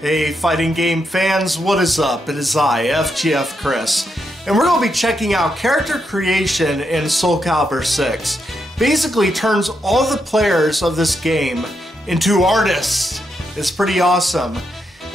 Hey fighting game fans, what is up? It is I, FGF Chris, and we're going to be checking out character creation in Soul Calibur 6. Basically turns all the players of this game into artists. It's pretty awesome.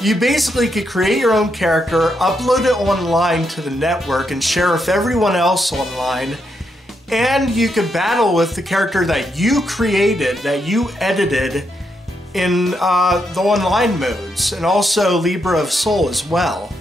You basically could create your own character, upload it online to the network, and share with everyone else online. And you could battle with the character that you created, that you edited, in uh, the online modes and also Libra of Soul as well.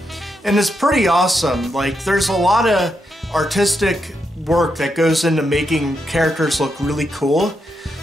And it's pretty awesome. Like, there's a lot of artistic work that goes into making characters look really cool.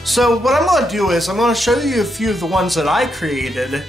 So what I'm going to do is I'm going to show you a few of the ones that I created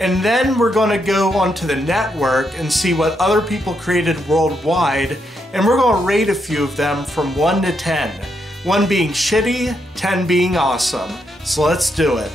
and then we're going to go onto the network and see what other people created worldwide and we're going to rate a few of them from 1 to 10. 1 being shitty, 10 being awesome. So let's do it.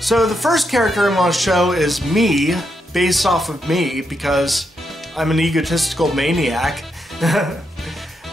So the first character I'm going to show is me, based off of me, because I'm an egotistical maniac.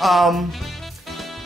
um,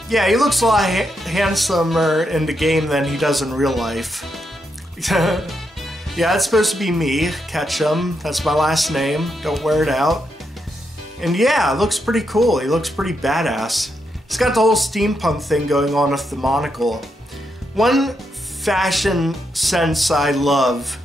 yeah, he looks a lot ha handsomer in the game than he does in real life. yeah, it's supposed to be me, Ketchum. That's my last name. Don't wear it out. And yeah, looks pretty cool. He looks pretty badass. He's got the whole steampunk thing going on with the monocle. One fashion sense I love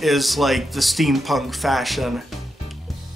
is like the steampunk fashion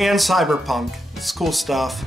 and cyberpunk. It's cool stuff.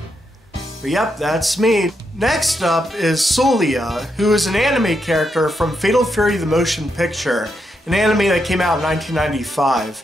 But yep, that's me. Next up is Solia, who is an anime character from Fatal Fury the Motion Picture, an anime that came out in 1995.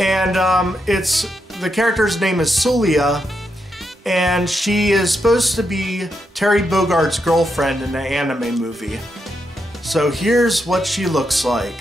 And um, it's the character's name is Solia, and she is supposed to be Terry Bogard's girlfriend in the anime movie. So here's what she looks like.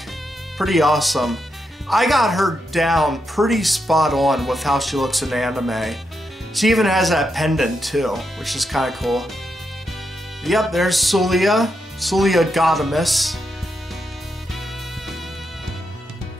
Pretty awesome. I got her down pretty spot on with how she looks in anime. She even has that pendant too, which is kind of cool. Yep, there's Solia. Solia Godimus.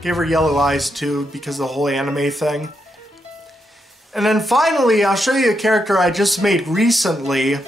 Gave her yellow eyes too because of the whole anime thing. And then finally, I'll show you a character I just made recently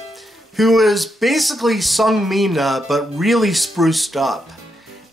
who is basically Seung Mina, but really spruced up.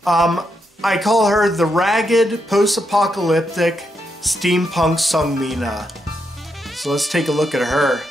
Um, I call her the ragged, post-apocalyptic, steampunk Seung Mina. So let's take a look at her.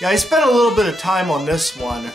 Yeah, I spent a little bit of time on this one.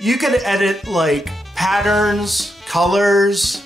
You can edit like patterns, colors,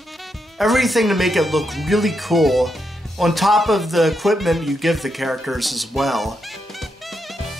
everything to make it look really cool on top of the equipment you give the characters as well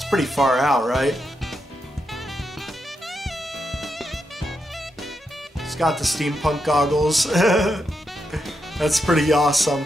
pretty far out, right? It's got the steampunk goggles. That's pretty awesome.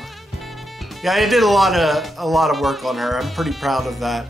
Yeah, I did a lot of a lot of work on her. I'm pretty proud of that.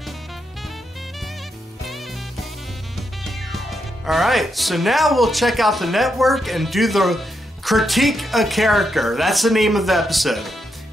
Alright, so now we'll check out the network and do the critique a character. That's the name of the episode.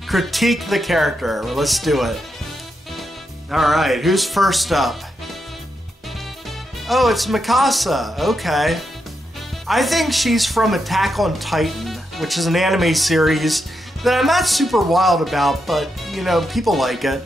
Critique the character. Let's do it. Alright, who's first up? Oh, it's Mikasa. Okay. I think she's from Attack on Titan, which is an anime series that I'm not super wild about, but, you know, people like it.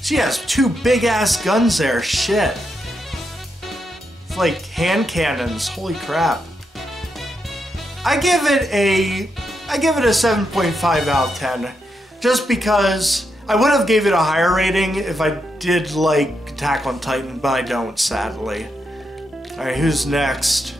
She has two big-ass guns there. Shit. It's like hand cannons. Holy crap. I give it a... I give it a 7.5 out of 10. Just because I would have gave it a higher rating if I did like Attack on Titan, but I don't, sadly. Alright, who's next?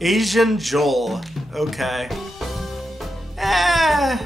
Asian Joel. Okay. Eh.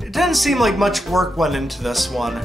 It doesn't seem like much work went into this one.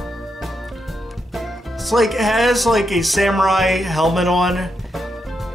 It's like, it has like a samurai helmet on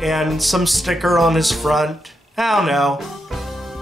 and some sticker on his front. I don't know.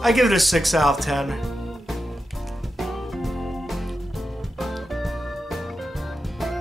I give it a 6 out of 10.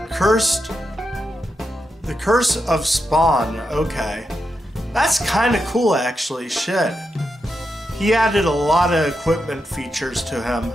Cursed. The Curse of Spawn. Okay. That's kind of cool, actually. Shit. He added a lot of equipment features to him.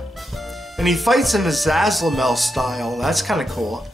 And he fights in a Zasalamel style. That's kind of cool.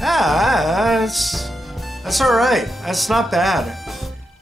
Ah, that's, that's alright. That's not bad.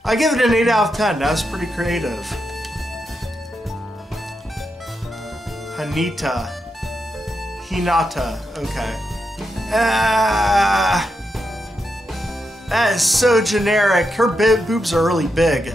I give it an 8 out of 10. That's pretty creative. Hanita. Hinata. Okay. Ah. That is so generic. Her boobs are really big.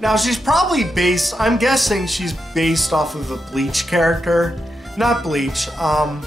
Now she's probably based, I'm guessing she's based off of the Bleach character. Not Bleach, um,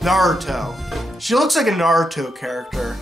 Naruto. She looks like a Naruto character.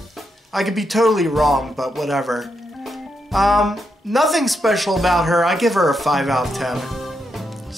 I could be totally wrong, but whatever. Um, nothing special about her. I give her a 5 out of 10.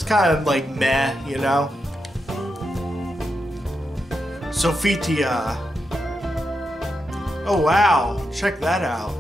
It's kind of like meh, you know? Sophitia. Oh wow, check that out.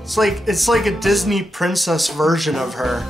It's like it's like a Disney princess version of her.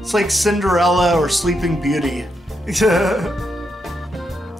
It's like Cinderella or Sleeping Beauty.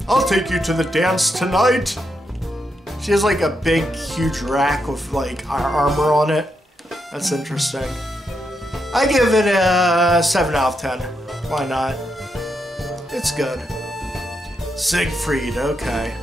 I'll take you to the dance tonight. She has like a big, huge rack with like armor on it. That's interesting. I give it a 7 out of 10. Why not? It's good. Siegfried, okay.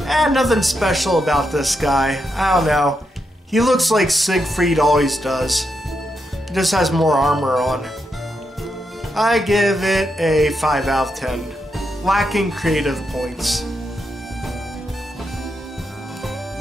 Eh, nothing special about this guy. I don't know. He looks like Siegfried always does. He just has more armor on. I give it a 5 out of 10. Lacking creative points.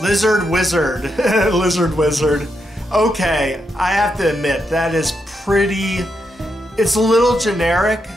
Lizard Wizard. Lizard Wizard. Okay, I have to admit, that is pretty... It's a little generic,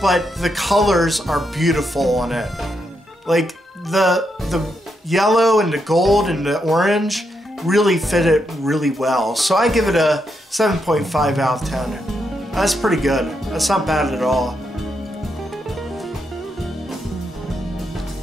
but the colors are beautiful on it. Like, the the yellow and the gold and the orange really fit it really well. So I give it a 7.5 out of 10. That's pretty good. That's not bad at all.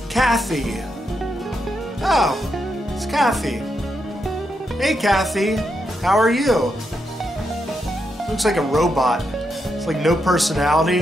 Kathy. Oh, it's Kathy. Hey Kathy, how are you? Looks like a robot. It's like no personality.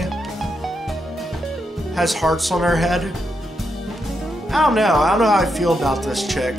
Has hearts on her head. I don't know. I don't know how I feel about this chick.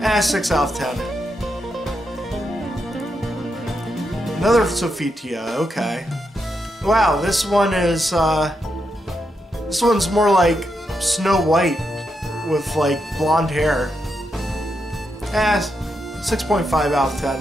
Eh, 6 out of 10. Another Sophitia, okay. Wow, this one is, uh... This one's more like Snow White with, like, blonde hair. Eh, 6.5 out of 10.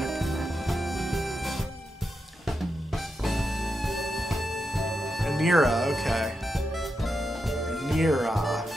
Anira, okay. Anira.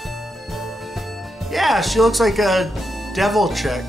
Yeah, she looks like a devil chick.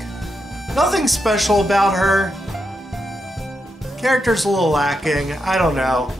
Nothing special about her. Character's a little lacking. I don't know.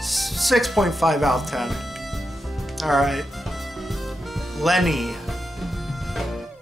6.5 out of 10. Alright. Lenny.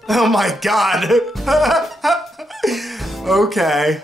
Oh my god. okay.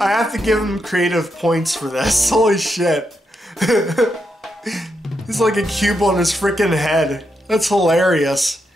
I have to give him creative points for this. Holy shit. He's like a cube on his freaking head. That's hilarious.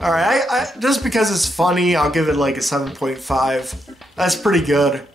All right, I, I, just because it's funny, I'll give it like a 7.5. That's pretty good.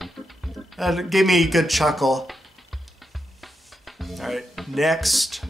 That gave me a good chuckle. All right, next.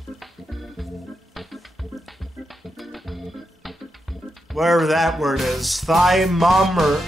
Whatever that word is. Thymomer...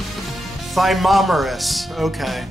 Thymomerus. Okay.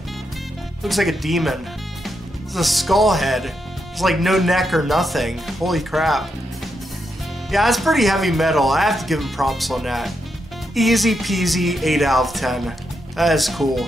Looks like a demon. It's a skull head. It's like no neck or nothing. Holy crap. Yeah, that's pretty heavy metal. I have to give him props on that. Easy peasy, 8 out of 10. That is cool.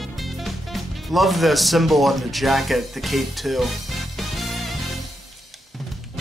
Love the symbol on the jacket, the cape too.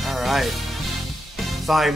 Alright. Thigh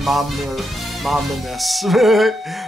mominous.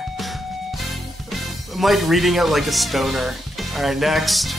I'm like reading it like a stoner. Alright, next.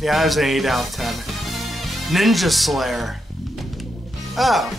Yeah, that's an 8 out of 10. Ninja Slayer. Oh.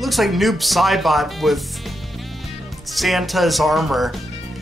Looks like Noob Saibot with Santa's armor.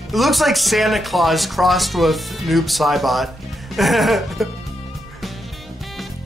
It looks like Santa Claus crossed with Noob Saibot.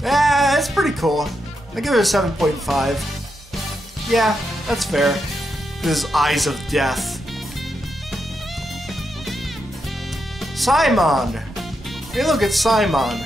yeah, it's pretty cool. I give it a 7.5. Yeah, that's fair. His eyes of death. Simon! Hey, look, it's Simon.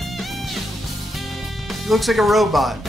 He looks like a robot.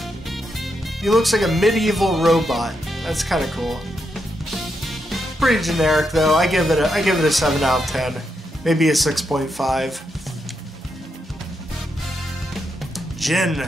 He looks like a medieval robot. That's kind of cool. Pretty generic though. I give it a I give it a 7 out of 10. Maybe a 6.5. Jin.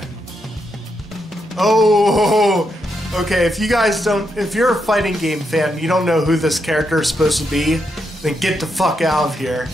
Oh, okay. If you guys don't, if you're a fighting game fan, you don't know who this character is supposed to be, then get the fuck out of here.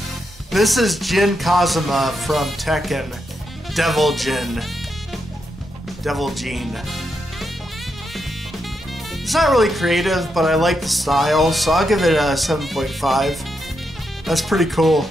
This is Jin Kazama from Tekken. Devil Jin. Devil Jin. It's not really creative, but I like the style, so I'll give it a 7.5. That's pretty cool.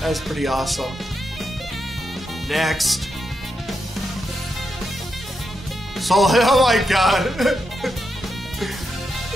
That's pretty awesome. Next. So, oh my god.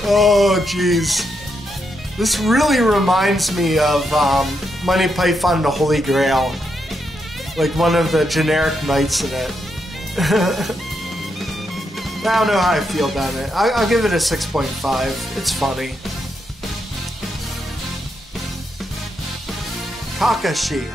oh, jeez. This really reminds me of um, Monty Python and the Holy Grail. Like one of the generic knights in it. I don't know how I feel about it. I, I'll give it a 6.5. It's funny. Kakashi.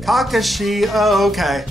Kakashi, oh, okay.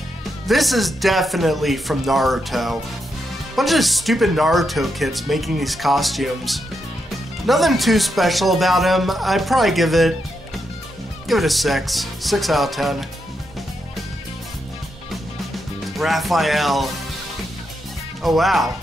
This is definitely from Naruto. Bunch of stupid Naruto kids making these costumes. Nothing too special about him. I'd probably give it, give it a 6. 6 out of 10. Raphael. Oh wow.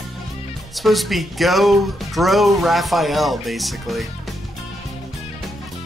It's supposed to be go grow Raphael basically.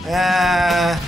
Uh,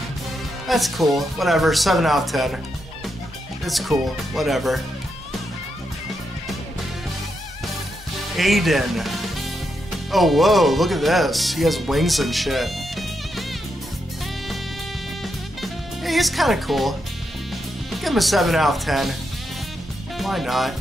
that's cool. Whatever. 7 out of 10. It's cool. Whatever. Aiden. Oh, whoa, look at this. He has wings and shit. He's kind of cool. Give him a 7 out of 10. Why not?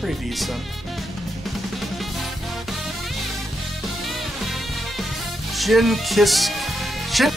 Pretty decent. Shin Kiss. Shin.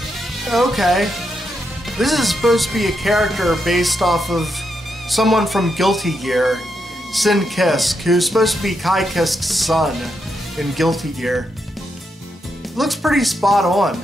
Okay. This is supposed to be a character based off of someone from Guilty Gear, Sin Kiske, who's supposed to be Ky Kiske's son in Guilty Gear. Looks pretty spot on.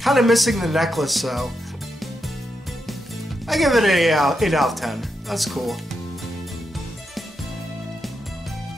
Kind of missing the necklace though. I give it a uh, 8 out of 10. That's cool.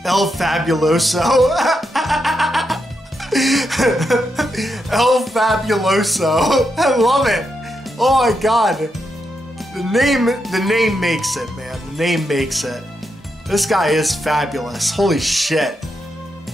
El Fabuloso. El Fabuloso. I love it. Oh my god. The name the name makes it, man. The name makes it. This guy is fabulous. Holy shit.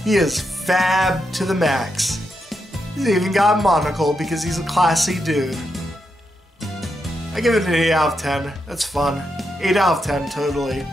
He is fab to the max. He's even got a monocle because he's a classy dude. I give it an 8 out of 10. That's fun. 8 out of 10, totally.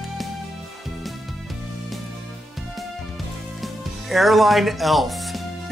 Airline Elf.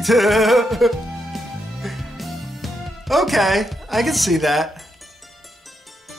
okay, I can see that.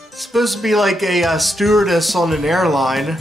It's supposed to be like a uh, stewardess on an airline,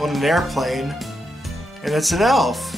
on an airplane, and it's an elf.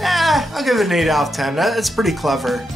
Eh, I'll give it an 8 out of 10. That's pretty clever.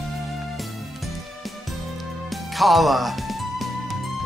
Kala.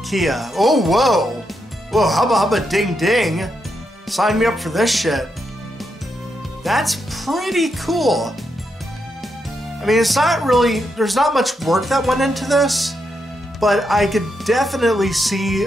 Kia. Oh, whoa. Whoa, hubba hubba ding ding. Sign me up for this shit. That's pretty cool. I mean, it's not really, there's not much work that went into this, but I could definitely see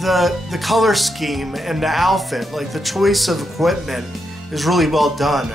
the the color scheme and the outfit, like the choice of equipment is really well done.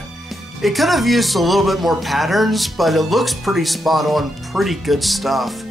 It could have used a little bit more patterns, but it looks pretty spot on, pretty good stuff.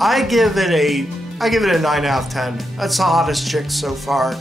I give it a I give it a 9 out of 10. That's the hottest chick so far.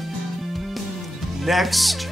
Next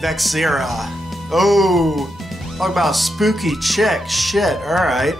Vexira. Oh, talk about spooky chick. Shit, alright.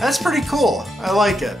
That's pretty cool. I like it.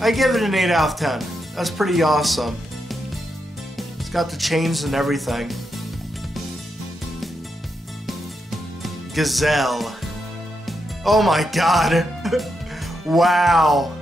I give it an 8 out of 10. That's pretty awesome. It's got the chains and everything. Gazelle. Oh my god. wow.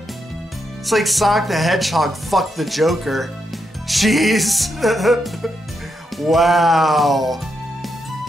It's like Sonic the Hedgehog fucked the Joker. Jeez. wow.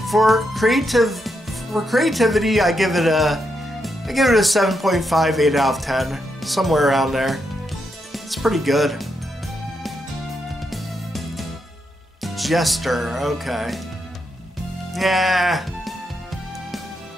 For creative for creativity, I give it a I give it a 7.5, 8 out of 10. Somewhere around there. It's pretty good. Jester, okay. Yeah.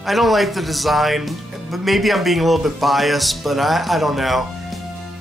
I don't like the design, but maybe I'm being a little bit biased, but I, I don't know.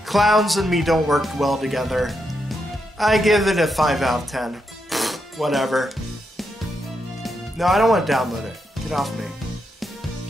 Clowns and me don't work well together. I give it a 5 out of 10. Whatever. No, I don't want to download it. Get off me.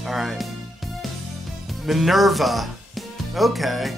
Alright. Minerva. Okay.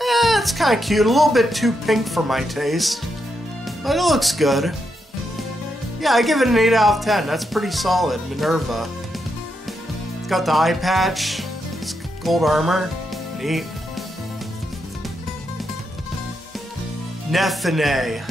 Eh, it's kind of cute. A little bit too pink for my taste. But it looks good. Yeah, I give it an 8 out of 10. That's pretty solid. Minerva. It's got the eye patch. It's gold armor. Neat. Nefene.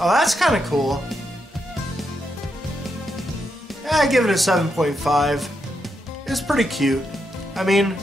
Oh, that's kind of cool. Yeah, I give it a 7.5. It's pretty cute. I mean,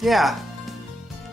yeah,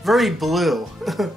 very blue.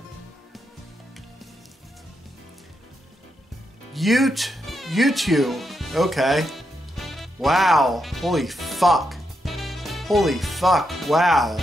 Ute, Utu, okay. Wow, holy fuck. Holy fuck, wow.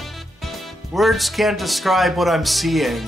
Words can't describe what I'm seeing.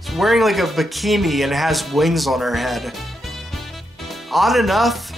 She's wearing like a bikini and has wings on her head. Odd enough,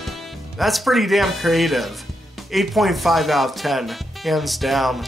that's pretty damn creative. 8.5 out of 10, hands down.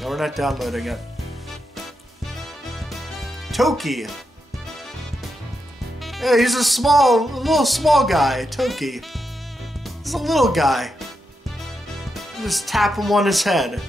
No, we're not downloading it. Toki. Yeah, he's a small, a little small guy, Toki. He's a little guy. Just tap him on his head.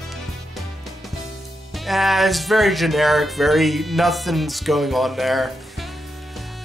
Eh, it's very generic, very, nothing's going on there.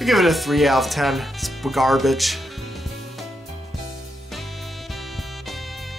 I give it a 3 out of 10. It's garbage.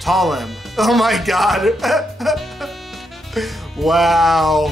Talem. Oh my god. wow.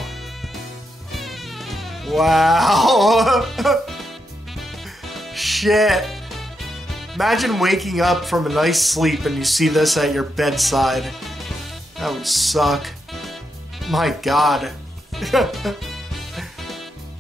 Wow. Shit. Imagine waking up from a nice sleep and you see this at your bedside. That would suck. My god.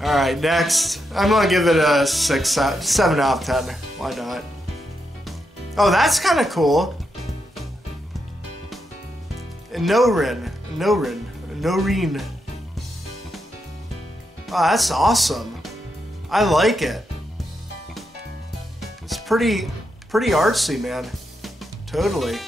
Alright, next. I'm gonna give it a 6 out, 7 out of 10. Why not? Oh, that's kind of cool. Norin. Norin. Noreen. Oh, that's awesome. I like it. It's pretty, pretty artsy, man. Totally.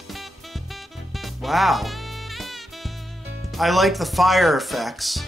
Wow. I like the fire effects.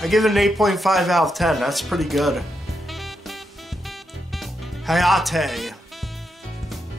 I give it an 8.5 out of 10. That's pretty good. Hayate.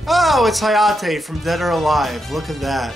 Oh, it's Hayate from Dead or Alive. Look at that.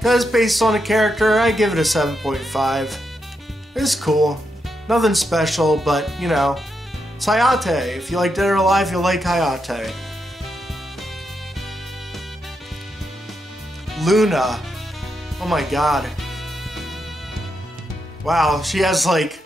Because based on the character, I give it a 7.5. It's cool. Nothing special, but, you know, it's Hayate. If you like Dead or Alive, you'll like Hayate. Luna. Oh my god. Wow, she has like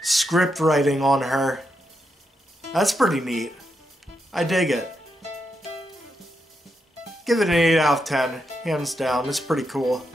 script writing on her. That's pretty neat. I dig it. Give it an 8 out of 10, hands down. It's pretty cool.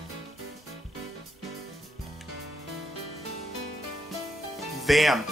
Vamp.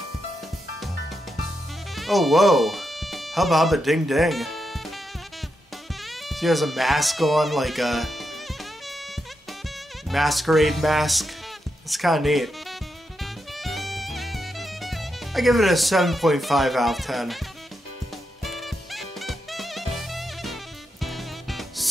Oh, whoa. Hubba hubba ding ding. She has a mask on, like a masquerade mask. It's kind of neat. I give it a 7.5 out of 10.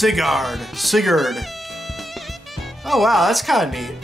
Sigurd. Sigurd. Oh wow, that's kind of neat.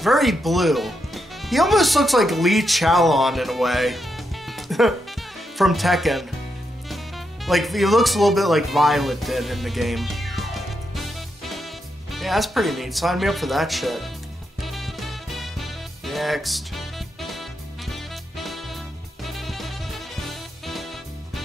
Very blue. He almost looks like Lee Chaolan in a way. From Tekken. Like, he looks a little bit like Violet did in the game. Yeah, that's pretty neat. Sign me up for that shit. Next.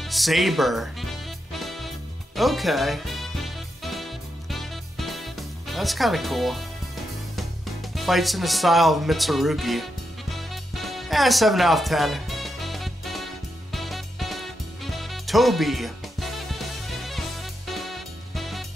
Saber. Okay. That's kind of cool. Fights in the style of Mitsurugi. Eh, 7 out of 10. Toby.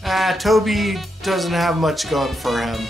Ah, Toby doesn't have much going for him.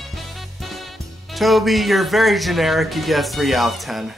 Toby, you're very generic. You get a 3 out of 10.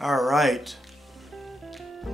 Alright.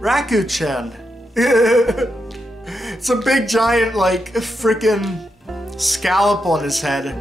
Raku-chan. it's a big giant, like, freaking scallop on his head.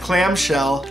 Clamshell.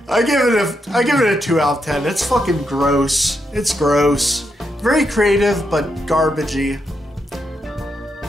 I give it a I give it a two out of ten. It's fucking gross. It's gross. Very creative, but garbagey.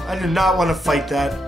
I did not want to fight that.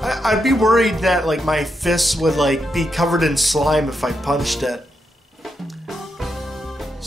I, would be worried that like my fists would like be covered in slime if I punched it.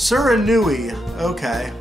Suranui. Okay.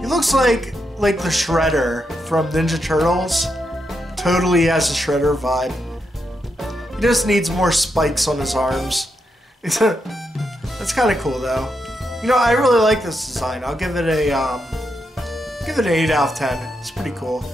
He looks like like the Shredder from Ninja Turtles. Totally has a Shredder vibe. He just needs more spikes on his arms. That's kind of cool though. You know, I really like this design. I'll give it a um, give it an 8 out of 10. It's pretty cool.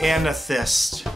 Amethyst.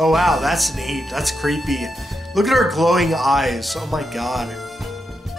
Oh wow, that's neat. That's creepy. Look at her glowing eyes. Oh my god.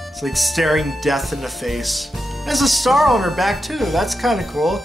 It's like staring death in the face. There's a star on her back too. That's kind of cool.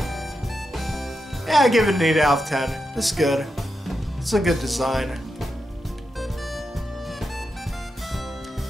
Yeah, I give it an 8 out of 10. It's good. It's a good design.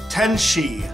Tenshi.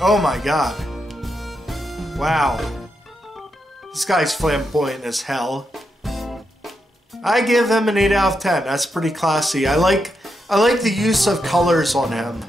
Oh my god. Wow. This guy's flamboyant as hell. I give him an 8 out of 10. That's pretty classy. I like I like the use of colors on him.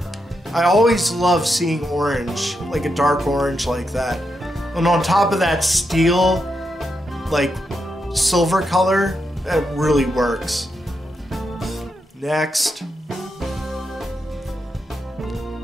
I always love seeing orange, like a dark orange like that. And on top of that steel, like silver color, that really works. Next.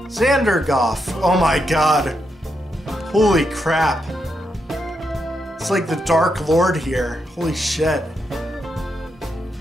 Xander Goff. Oh my god. Holy crap. It's like the Dark Lord here. Holy shit.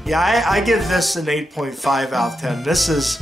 Yeah, I, I give this an 8.5 out of 10. This is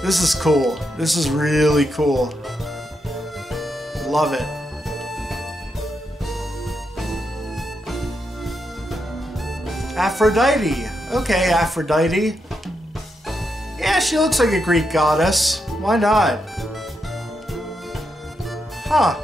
this is cool. This is really cool. Love it. Aphrodite. Okay, Aphrodite. Yeah, she looks like a Greek goddess. Why not? Huh.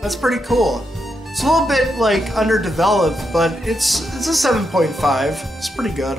That's pretty cool. It's a little bit like underdeveloped, but it's it's a 7.5. It's pretty good.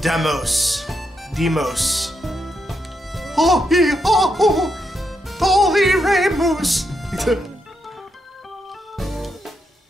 Demos. Demos. Oh, he, oh, oh, Polyramus.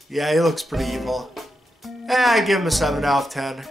yeah, he looks pretty evil. Eh, I give him a 7 out of 10.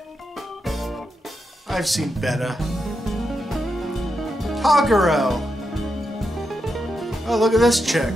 I've seen better. Kagero. Oh, look at this chick.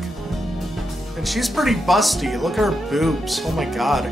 And she's pretty busty. Look at her boobs. Oh my god.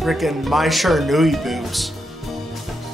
Frickin' Mai Shiranui boobs.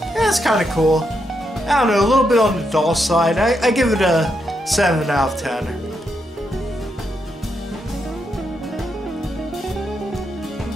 Yeah, it's kind of cool. I don't know, a little bit on the doll side. I, I give it a 7 out of 10.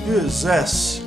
Who is this?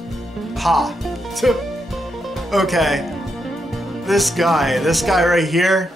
Ha. okay. This guy, this guy right here,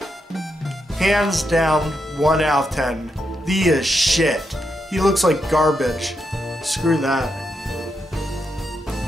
hands down, 1 out of 10. The is shit. He looks like garbage. Screw that.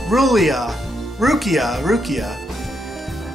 Rulia. Rukia. Rukia.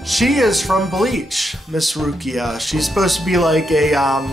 She is from Bleach, Miss Rukia. She's supposed to be like a, um,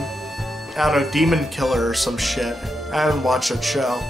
I don't know, demon killer or some shit. I haven't watched that show.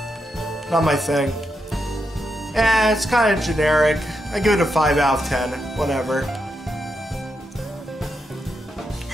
Not my thing. Eh, it's kind of generic. I give it a 5 out of 10. Whatever.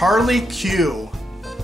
Harley Q.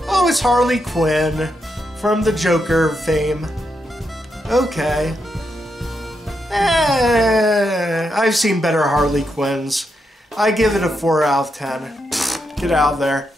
Oh, it's Harley Quinn from the Joker fame. Okay. Eh, I've seen better Harley Quinns. I give it a 4 out of 10. Get out of there.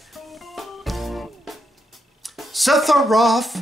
Sephiroth.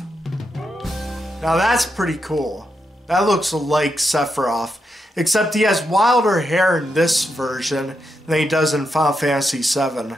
Now that's pretty cool. That looks like Sephiroth. Except he has wilder hair in this version than he does in Final Fantasy VII.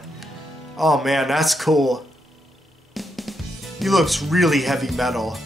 Oh man, that's cool. He looks really heavy metal.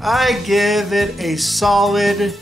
I give it a solid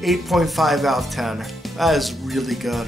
8.5 out of 10. That is really good.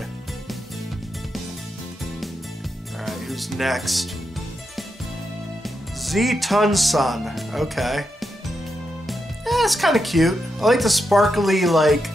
Alright, who's next? Z Tun Sun. Okay. It's kind of cute. I like the sparkly, like,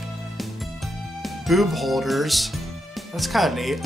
boob holders. That's kind of neat.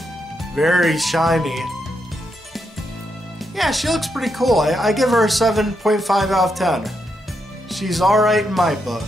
Very shiny. Yeah, she looks pretty cool. I, I give her a 7.5 out of 10. She's alright in my book.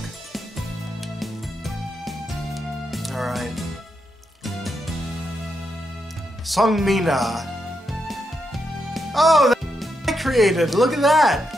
Alright. Sungmina. Oh, I created. Look at that.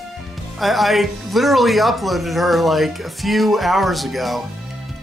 I, I literally uploaded her like a few hours ago.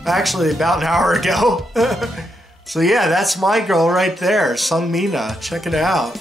Actually, about an hour ago. so yeah, that's my girl right there, Sungmina. Check it out.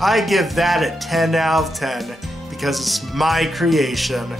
I give that a 10 out of 10 because it's my creation.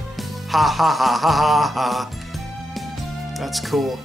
Ha ha ha ha ha ha. That's cool.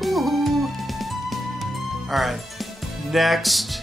Woohoo. Alright, next.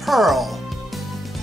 Pearl.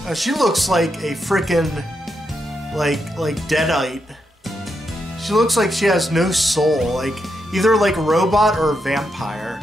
Uh, she looks like a freaking like like deadite. She looks like she has no soul, like either like a robot or vampire.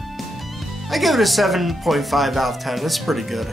I give it a 7.5 out of 10. It's pretty good.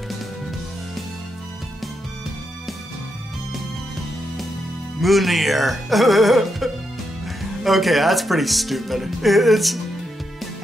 Munir. okay, that's pretty stupid. It's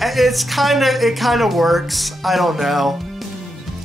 it's kind of it kind of works. I don't know.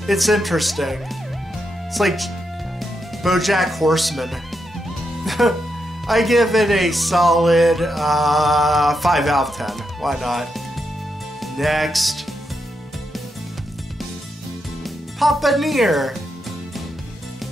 It's interesting. It's like BoJack Horseman. I give it a solid uh, 5 out of 10. Why not? Next. Papaneer.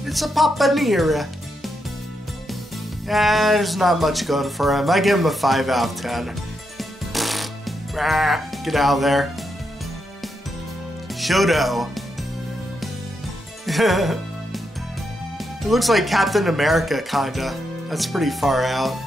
It's a Papaneer. Eh, there's not much going for him. I give him a 5 out of 10. Ah, get out of there. Shoto. it looks like Captain America, kinda. That's pretty far out.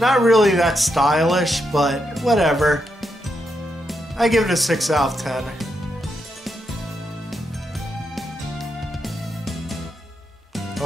Not really that stylish, but whatever. I give it a 6 out of 10.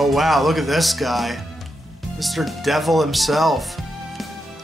Oh wow, look at this guy. Mr. Devil himself.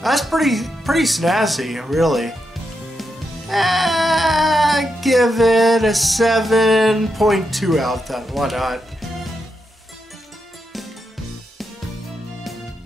That's pretty pretty snazzy, really. Eh, give it a 7.2 out 10. Why not?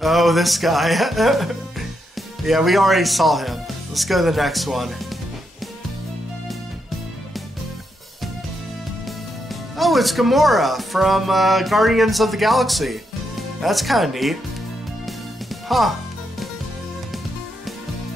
Oh, this guy. yeah, we already saw him. Let's go to the next one. It's Gamora from uh, Guardians of the Galaxy. That's kind of neat. Huh.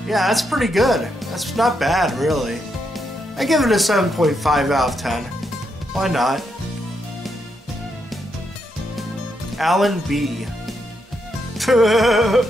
Yeah, that's pretty good. That's not bad, really. I give it a 7.5 out of 10. Why not? Alan B.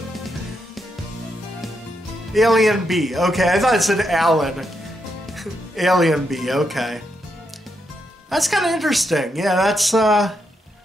Alien B. Okay, I thought it said Alan. Alien B. Okay. That's kind of interesting. Yeah, that's uh,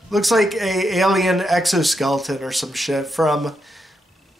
looks like a alien exoskeleton or some shit from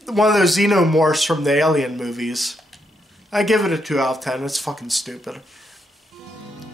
one of those xenomorphs from the Alien movies. I give it a 2 out of 10. It's fucking stupid.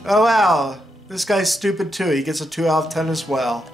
Oh wow, this guy's stupid too. He gets a 2 out of 10 as well.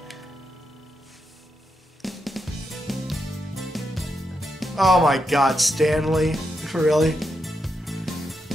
Oh my god, Stanley. really?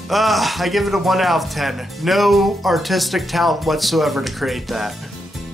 Uh, I give it a 1 out of 10. No artistic talent whatsoever to create that.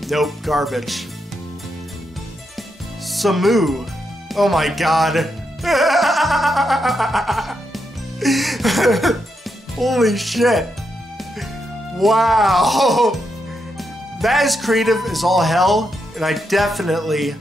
Nope, garbage. Samu. Oh my god. Holy shit. Wow. That is creative as all hell, and I definitely,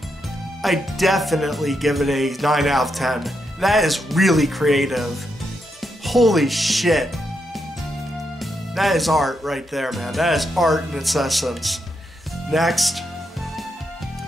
I definitely give it a 9 out of 10. That is really creative. Holy shit. That is art right there, man. That is art in its essence. Next,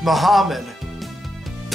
Muhammad.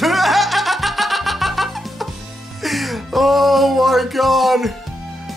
oh my god.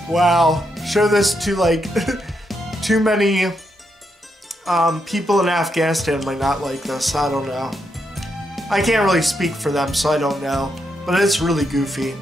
Wow. Show this to like too many um, people in Afghanistan might not like this. I don't know. I can't really speak for them, so I don't know. But it's really goofy.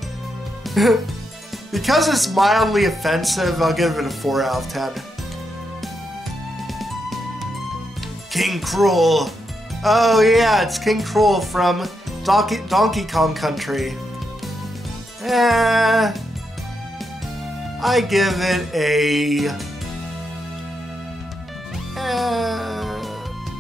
Because it's mildly offensive, I'll give it a 4 out of 10. King Krul. Oh yeah, it's King Krul from Donkey, Donkey Kong Country. Eh, I give it a... Eh,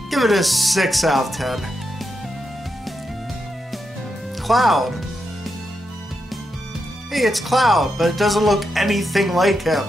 give it a 6 out of 10. Cloud. Hey, it's Cloud, but it doesn't look anything like him.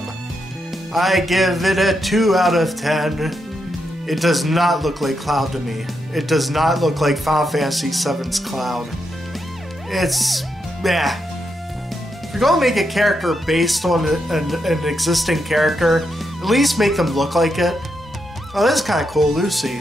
I give it a 2 out of 10. It does not look like Cloud to me. It does not look like Final Fantasy VII's Cloud. It's... meh. If you're going to make a character based on an, an existing character, at least make them look like it. Oh, that's kind of cool, Lucy.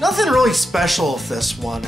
Nothing really special with this one.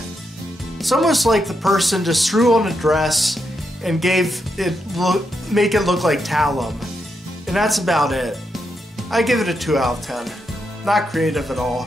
It's almost like the person just threw on a dress and gave it look make it look like Talim. And that's about it. I give it a 2 out of 10. Not creative at all.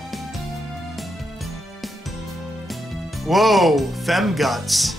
Whoa, Fem Guts.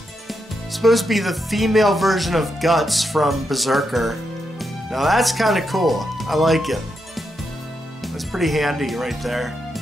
Supposed to be the female version of Guts from Berserker. Now that's kind of cool. I like it. That's pretty handy right there.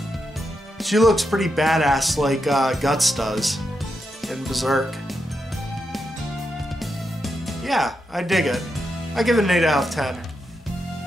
She looks pretty badass like uh, Guts does in Berserk. Yeah, I dig it. I give it an 8 out of 10.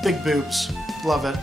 Big boobs. Love it.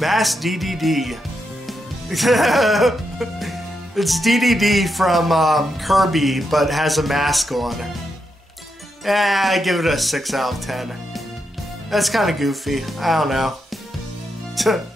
Mass DDD. It's DDD from um, Kirby, but has a mask on. Eh, I give it a 6 out of 10. That's kind of goofy. I don't know.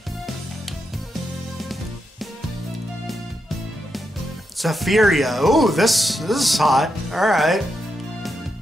Zephyria. Ooh, this, this is hot. Alright.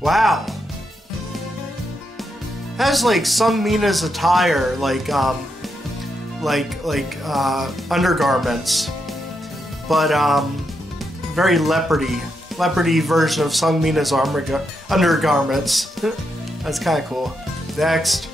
Wow. Has like some Mina's attire, like um like like uh undergarments. But um very leopardy. Leopardy version of Seong Mina's armor undergarments. That's kinda cool. Next.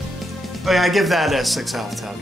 Oh yeah, I give that a 6 out of 10.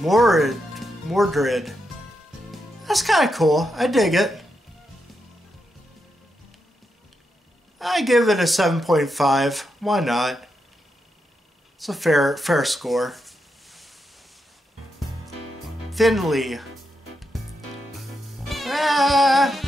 Mordred. Mordred. That's kind of cool. I dig it. I give it a 7.5. Why not? It's a fair fair score. Thinly. Ah,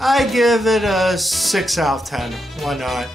I give it a 6 out of 10. Why not?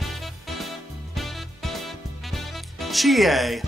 Chie.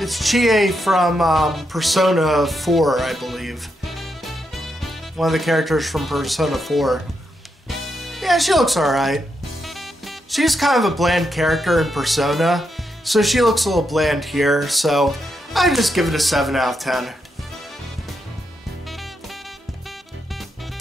It's Chie from um, Persona 4, I believe. One of the characters from Persona 4. Yeah, she looks alright. She's kind of a bland character in Persona, so she looks a little bland here, so I just give it a 7 out of 10.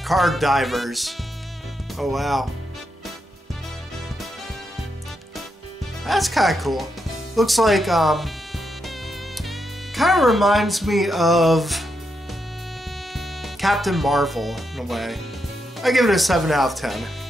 Card Divers. Oh wow. That's kind of cool. Looks like, um, kind of reminds me of Captain Marvel in a way. I give it a 7 out of 10.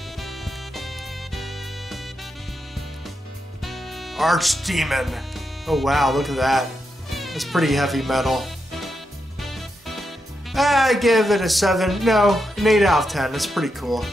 Archdemon. Oh wow, look at that. That's pretty heavy metal. I give it a 7, no, an 8 out of 10. That's pretty cool.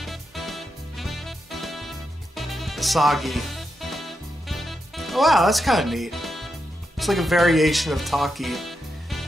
Asagi. Oh wow, that's kind of neat. It's like a variation of Taki.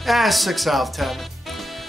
Ah, 6 out of 10.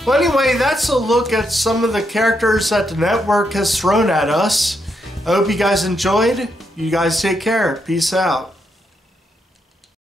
Well anyway, that's a look at some of the characters that the network has thrown at us. I hope you guys enjoyed. You guys take care. Peace out.